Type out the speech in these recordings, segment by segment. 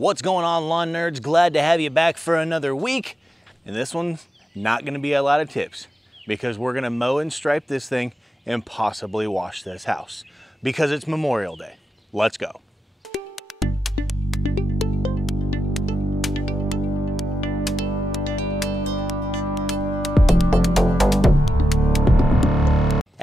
What's going on, lawn nerds? Glad to have you back for another week. And this one's not gonna be a lot of tips because we're gonna mow and stripe this thing and possibly wash this house because it's Memorial Day. Let's go.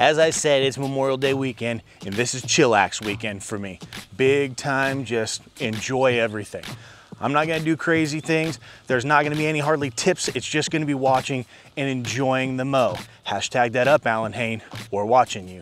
As I said, it's Memorial Day weekend, and this is chillax weekend for me. Big time, just enjoy everything. I'm not gonna do crazy things. There's not gonna be any hardly tips. It's just gonna be watching and enjoying the mow. Hashtag that up, Allyn Hane. We're watching you.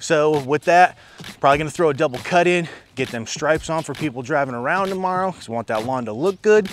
So with that, probably gonna throw a double cut in, get them stripes on for people driving around tomorrow, because want that lawn to look good.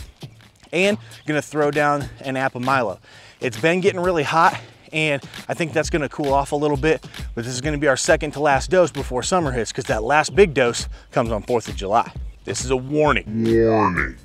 And gonna throw down an apple Milo. It's been getting really hot and I think that's gonna cool off a little bit, but this is gonna be our second to last dose before summer hits because that last big dose comes on 4th of July. This is a warning. Warning.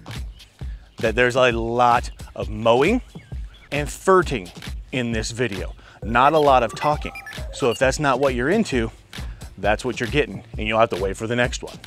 That there's a lot of mowing and ferting in this video. Not a lot of talking. So if that's not what you're into, that's what you're getting and you'll have to wait for the next one.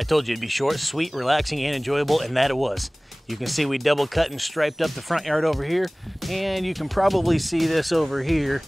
I told you it'd be short, sweet, relaxing, and enjoyable, and that it was. You can see we double cut and striped up the front yard over here, and you can probably see this over here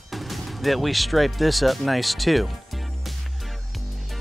that we striped this up nice too.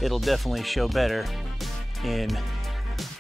It'll definitely show better in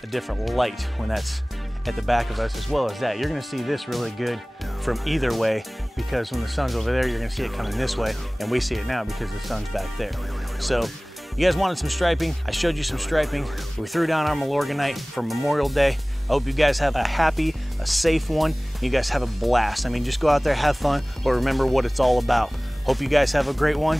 a different light when that's at the back of us as well as that. You're gonna see this really good from either way because when the sun's over there, you're gonna see it coming this way and we see it now because the sun's back there. So you guys wanted some striping. I showed you some striping. We threw down our Milorganite for Memorial Day. I hope you guys have a happy, a safe one. You guys have a blast. I mean, just go out there, have fun, but remember what it's all about. Hope you guys have a great one.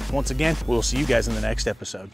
Once again, we'll see you guys in the next episode.